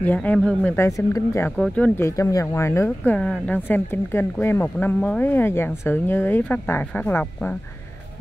Dạ em Hương miền Tây xin kính chào cô chú anh chị trong và ngoài nước à, đang xem trên kênh của em một năm mới à, dạng sự như ý phát tài phát lộc à,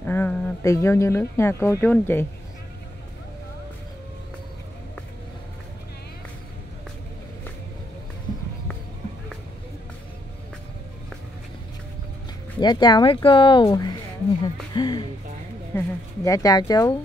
à tiền vô như nước nha cô chú anh chị. Dạ chào mấy cô. Dạ chào chú.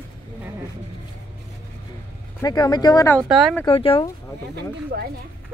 Mấy cô mấy chú ở đâu tới mấy cô chú?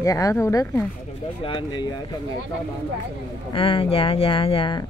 Dạ ở Thu Đức nha này không À dạ dạ dạ.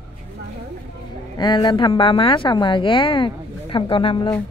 À, Lên thăm ba má xong mà ghé thăm cậu Năm luôn.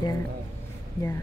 Dạ Dạ.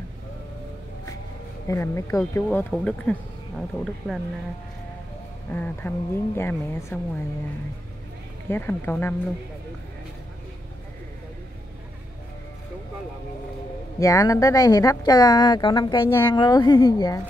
Đây là mấy cô chú ở Thủ Đức ha. Ở Thủ Đức lên à, à, thăm viếng cha mẹ xong rồi à, ghé thăm cậu Năm luôn Dạ lên tới đây thì thắp cho cậu Năm cây nhang luôn. Dạ.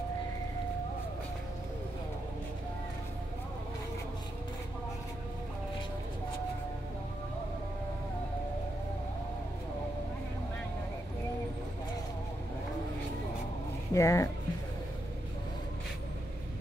Dạ.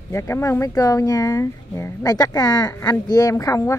Dạ cảm ơn mấy cô nha. Dạ. Này chắc à, anh chị em không quá.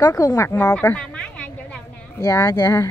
Có khuôn mặt một à. dạ dạ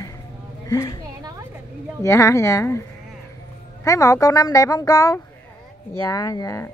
nghe nói rồi đi vô dạ dạ. Thấy một câu năm đẹp không cô? Dạ dạ.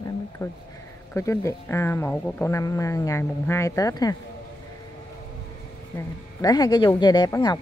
Đó, cô cô chú anh chị à, mộ của cậu năm à, ngày mùng 2 tết ha. Nè, để hai cái dù về đẹp á ngọc.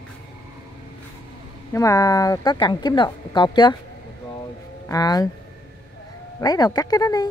Nhưng mà có cần kiếm độ cột chưa? Ờ. À, lấy đầu cắt cái đó đi.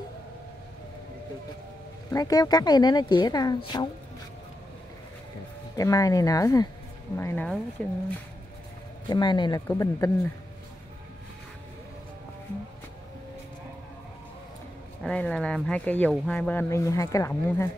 Lấy kéo cắt đi để nó chĩa ra xấu cái mai này nở ha. Mai nở chứ cái mai này là của bình tinh nè. Ở đây là làm hai cây dù hai bên y như hai cái lọng luôn ha.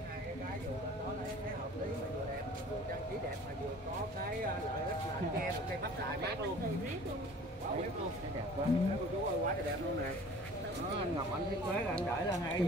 Ngọc anh thiết kế là anh để hai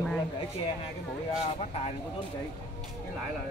che hai cái bụi phát tài này của chú anh chị với lại là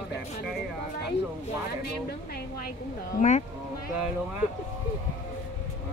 nó, đẹp cái ờ, cảnh luôn quá đẹp anh em đứng đây quay cũng được. Mát. Ok luôn á.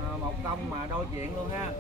Ờ, một công mà đôi chuyện luôn ha.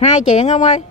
Hai chuyện không ơi.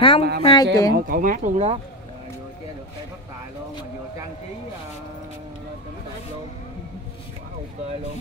Không, hai chuyện. cậu mát luôn đó. Ờ, vừa che được cây phát tài luôn mà vừa trang trí ờ, lên cho nó đẹp luôn. Quá ok luôn.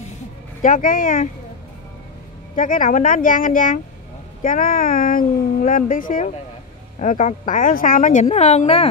Cho cái à, cho cái đầu bên đó anh Giang anh Giang. Cho nó à, lên tí xíu. ờ, còn tại ở sau nó nhỉnh hơn đó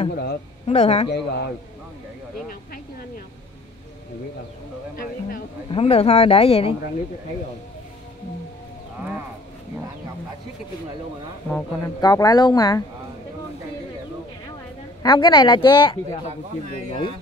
không được hả? vậy rồi. Nó như vậy rồi chị đó Ngọc thấy chưa anh Ngọc? Mày biết đâu không được em Ai ơi. biết đâu. không được thôi để vậy đi. Không ra clip thấy rồi. À, vậy là anh Ngọc đã siết cái chân lại luôn rồi đó. một con cột lại luôn mà. Đó. Không cái này là che. Chim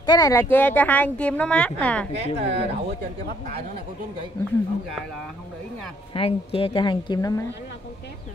cái này là che cho hai con kim nó mát nè Két ờ, đậu ở trên cái bắp tài nữa nè cô chú anh chị. Không gài là không để ý nha. hai con che cho hai con kim nó mát. Anh là con cát hả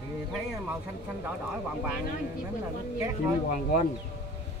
Thì thấy màu xanh xanh đỏ đỏ vàng vàng chim ném là chim thôi. hoàng quanh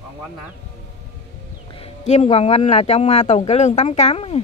Còn quanh hả? chim hoàng quanh là trong à, tuần cái lương tắm cắm À,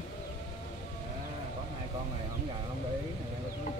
có hai con này không gài không để ý này cô chú anh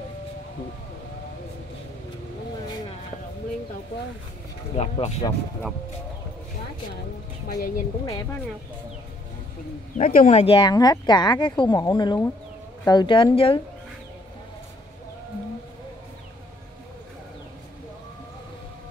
chị. hôm nay là lụng liên tục quá. Lọc lọc lọc lọc quá trời luôn. Mà giờ nhìn cũng đẹp á Ngọc nói chung là vàng hết cả cái khu mộ này luôn á từ trên dưới.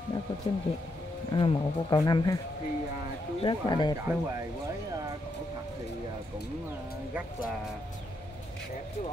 Đó cô chú anh chị à, mộ của cậu năm ha. À, Rất là à, đẹp luôn. với à, cổ Phật thì à, cũng à, rất là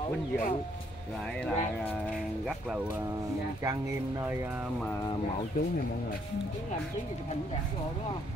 vinh dự. lại là à, rất là à, trang nghiêm nơi à, mà mộ chú nha mọi người.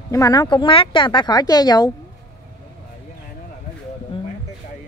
Nhưng mà nó cũng mát cho người ta khỏi che dù. Đúng rồi, với hai nữa là nó vừa được Ừ. mát cái cây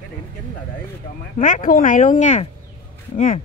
cái điểm chính là để cho mát. Mát khu này luôn nha. Nha.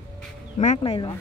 Mát đây luôn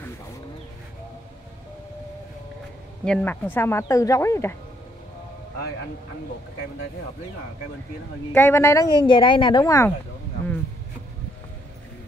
nhìn mặt sao mà tư rối vậy trời? Ơi, anh anh buộc cái cây bên đây thấy hợp lý là cây bên kia nó hơi nghiêng. Cây bên đây nó nghiêng về đây nè đúng không? Rồi, ừ.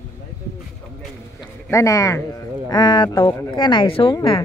Mình lấy cái cái cọng dây mình chằng cái đây nè. à, tuột cái này xuống nè.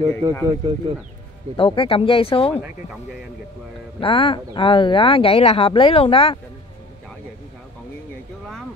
tuột cái cọng dây xuống. Mình lấy cái cọng dây anh gịch qua bên đó. ừ đó vậy là hợp lý luôn đó. Cho nó trở về cũng sao còn nghiêng về trước lắm.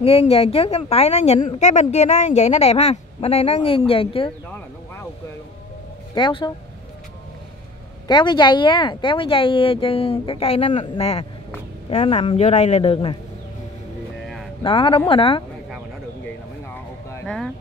Nghiêng về trước tại nó nhịn cái bên kia nó vậy nó đẹp ha. Bên đây nó nghiêng về trước. đó là nó quá ok luôn. Kéo xuống kéo cái dây á kéo cái dây cho cái cây nó nè. Nó nằm vô đây là được nè. Đó đúng rồi đó. Đó.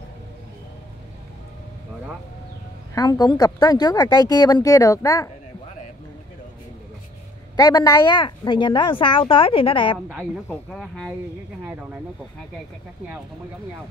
Rồi đó không cũng cụp tới trước là cây kia bên kia được đó. Cây này quá đẹp luôn cái cây bên đây á thì nhìn nó sao tới thì nó đẹp. Không, tại vì nó cột cái hai cái, cái hai đầu này nó cột hai cây cắt nhau không có giống nhau.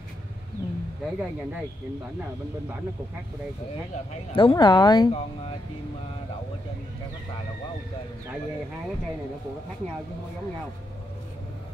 Ừ. để đây nhìn đây nhìn bển là bên bên bển nó cột khác bên đây cột khác. là thấy là đúng rồi. con ờ, chim ờ, đậu ở trên cây phát tài là quá ok luôn. Tại vì hai cái cây này nó nó khác nhau chứ không giống nhau.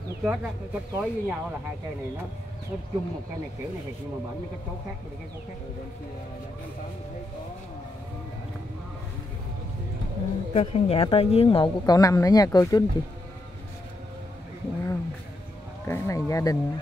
Nó kết đó kết cối với nhau là hai cây này nó nó chung một cây này kiểu này thì nhưng mà bển nó kết cấu khác bên cái cấu khác. Ừ, có khán giả tới viếng mộ của cậu năm nữa nha cô chú anh chị. Wow. cái này gia đình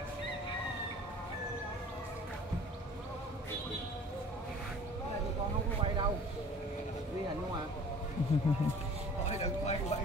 Thôi đừng quay quay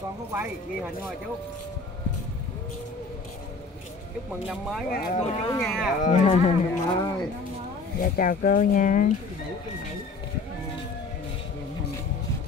con có quay ghi hình thôi chú. Chúc mừng năm mới nha cô chú nha. Dạ chào cô nha.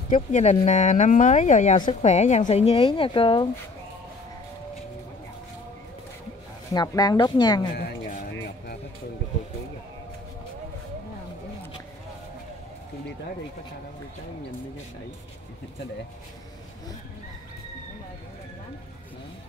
Chúc gia đình à, năm mới dồi dào sức khỏe vạn sự như ý nha cô. Ngọc đang đốt nhang. Rồi. Cô đi tới đi, có sao đâu, đi tới nhìn đi cho đẩy Cho đẹp?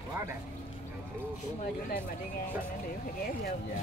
Quá đẹp. Mời chỗ lên mà đi ngang để phải ghé vô. Dạ.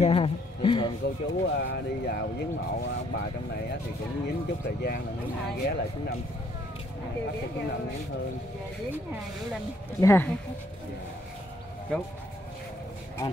dạ. Thường cô chú à, đi vào viếng mộ ông bà trong này á, thì cũng dính chút thời gian là nên ghé lại xuống năm. Năm nén hương về viếng hai Vũ Linh. Dạ. Chú. Anh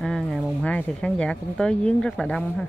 à, ngày mùng 2 thì khán giả cũng tới viếng rất là đông ha.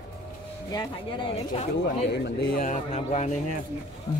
Dạ ra đây điểm cô sống chú anh chị mình đi à, tham quan đi ha. Ừ.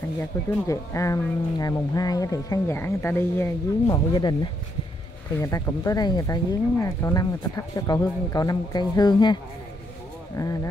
À, dạ cô chú anh chị à, ngày mùng 2 á thì khán giả người ta đi à, viếng mộ gia đình á. thì người ta cũng tới đây người ta viếng à, cậu năm người ta thắp cho cậu hương cậu năm cây hương ha. À, đó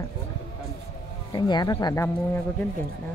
khán giả rất là đông luôn nha cô chú anh chị. Đó.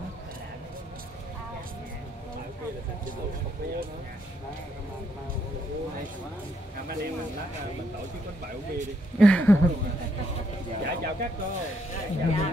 Dạ chào các cô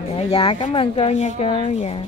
dạ dạ cảm ơn cô nha cô. Dạ.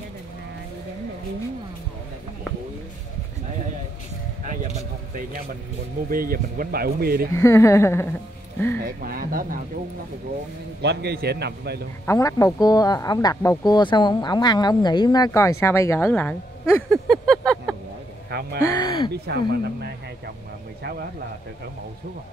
À, giờ mình phòng tiền nha mình mình mua bia giờ mình quánh bài uống bia đi thiệt mà tết nào chú cũng có một luôn quánh cái xỉn nằm trong đây luôn. Ông lắc bầu cua ông đặt bầu cua xong ông ông ăn ông nghĩ nói coi sao bay gỡ lại. Không à, biết sao mà năm nay hai chồng à, 16 hết là được ở mộ suốt rồi.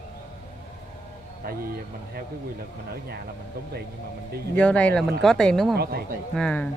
Tại vì mình theo cái quy luật mình ở nhà là mình tốn tiền nhưng mà mình đi vô đây là mình có tiền đúng có không tiền. À.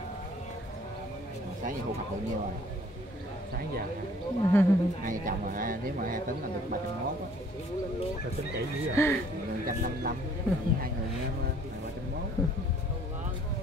Sáng giờ thu hoạch được nhiêu rồi? Sáng giờ hai chồng mà nếu mà hai tính là được ba trăm mốt tôi tính kỹ dữ rồi trăm năm mươi lăm hai người là ba trăm mốt.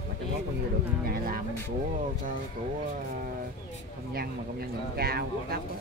ba trăm mốt bao nhiêu được ngày làm của của ờ, công nhân mà công nhân nhận cao cao cấp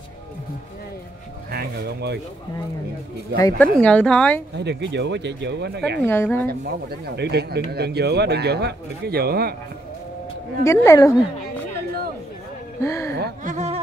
hai người ông ơi. Thì tính ngừ thôi. Ê, đừng cái dựa quá chạy dựa quá nó tính ngừ thôi. đừng đừng đừng đừng dựa quá đừng dựa quá đừng cái dựa quá. Dính đây luôn. Ủa?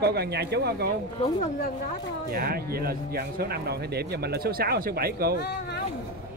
Cô cô gần nhà chú hả cô? Cũng gần gần đó thôi. Dạ vậy là gần số 5 đầu thời điểm giờ mình là số 6 hoặc số 7 cô. Không.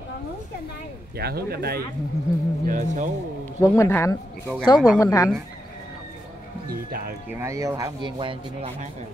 Còn hướng trên đây. Dạ hướng lên đây. Giờ số quận Bình Thạnh. Số quận Bình Thạnh. Gì trời. Chiều nay vô thảo viên quen trên năm hát rồi.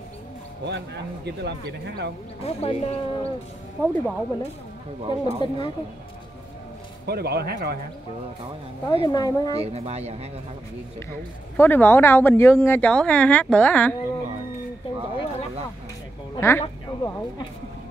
Ủa anh anh Kim Tử Long chị đang hát đâu? Ở bên ờ, phố đi bộ mình á. Chân bình tinh hát á. Phố đi bộ là hát rồi hả? Chưa tối tối đêm nay mới hát. Chiều nay ba giờ hát ở thảo viên sở thú. Phố đi bộ đâu? Bình Dương chỗ ha, hát bữa hả? Đúng rồi chân chỗ ờ, lắc lắc Đây cô Hả?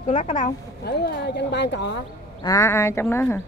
cô lắc ở đâu? Ở ờ, chân ban cọ. À à trong đó hả?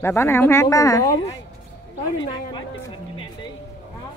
Là tối nay không hát đó hả? tối đêm nay anh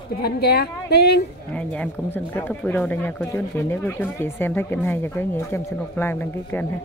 chụp hình kìa. Tiên. À, dạ em cũng xin kết thúc video đây nha cô chú anh chị. Nếu cô chú anh chị xem thấy kênh hay và có nghĩa cho em xin một like đăng ký kênh ha.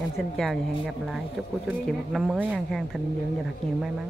Em xin chào và hẹn gặp lại. Chúc cô chú anh chị một năm mới an khang thịnh vượng và thật nhiều may mắn.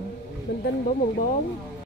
Bình tinh bữa mùng 4